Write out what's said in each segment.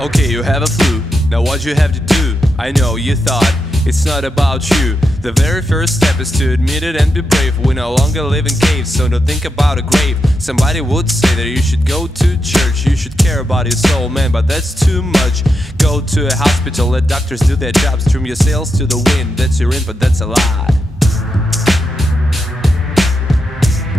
Okay, you have a flu. Now what you have to do? I know you thought it's not about you. The very first step is to admit it and be brave. We no longer live in caves, so don't think about a grave. Somebody would say that you should go to church, you should care about your soul, man, but that's too much. Go to a hospital, let doctors do their jobs, trim your sails to the wind. That's your input, that's a lot.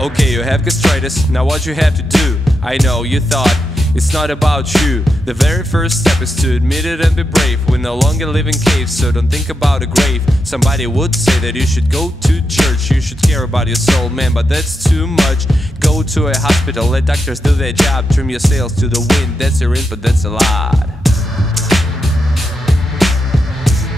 Okay, you have gastritis, now what you have to do? I know you thought it's not about you. The very first step is to admit it and be brave. We no longer live in caves, so don't think about a grave. Somebody would say that you should go to church, you should care about your soul, man, but that's too much. Go to a hospital, let doctors do their job, trim your sails to the wind. That's your input, that's a lot.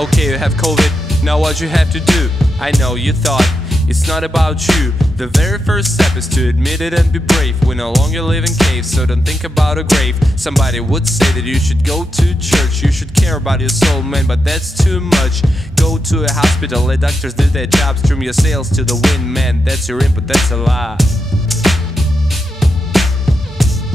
Okay, you have COVID, now what you have to do? I know you thought it's not about you. The very first step is to admit it and be brave. We no longer live in caves, so don't think about a grave. Somebody would say that you should go to church, you should care about your soul, man, but that's too much. Go to a hospital, let doctors do their jobs, trim your sails to the wind, man, that's your input, that's a lot.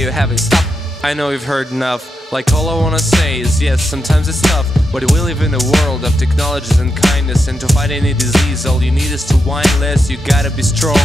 You haven't stopped. I know you've heard enough. Like all I wanna say is yes, sometimes it's tough, but we live in a world of technologies and kindness, and to fight any disease, all you need is to whine less. You gotta be strong,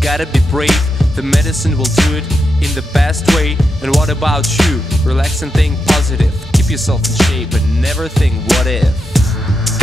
gotta be brave. The medicine will do it in the best way. And what about you? Relax and think positive. Keep yourself in shape and never think what if.